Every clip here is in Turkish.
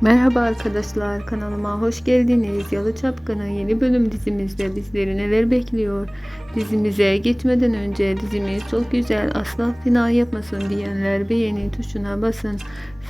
Merhaba arkadaşlar kanalıma hoş geldiniz. Yalı Çapkını yeni bölüm dizimizde bizleri neler bekliyor? Dizimize geçmeden önce dizimiz çok güzel asla final yapmasın diyenler beğeni tuşuna basın.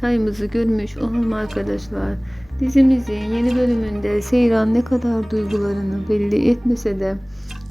Sayımızı görmüş olalım arkadaşlar. Dizimizin yeni bölümünde Seyran ne kadar duygularını belli etmese de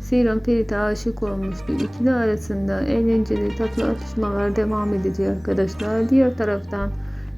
Seyran Ferit'e aşık olmuştu. İkili arasında eğlenceli tatlı atışmalar devam edecek arkadaşlar. Diğer taraftan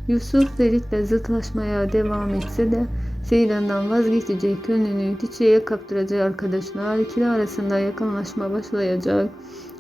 Yusuf Ferit'le zıtlaşmaya devam etse de Seyran'dan vazgeçecek gönlünü Diçe'ye kaptıracak arkadaşlar. İkili arasında yakınlaşma başlayacak.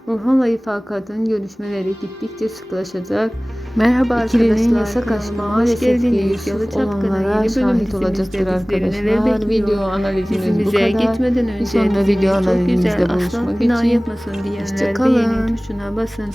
Orhan'la İfakat'ın görüşmeleri gittikçe sıklaşacak. Merhaba İkilinin arkadaşlar. yasak hoş maalesef geldiniz. Yusuf olanlara yeni bölüm şahit olacaktır arkadaşlar. Video analizimiz bu Dizimize kadar. geçmeden Bir önce dizimiz video analizimizde buluşmak için yapmasın diyenler beğeni tuşuna basın.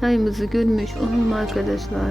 Sayımızı görmüş olalım arkadaşlar.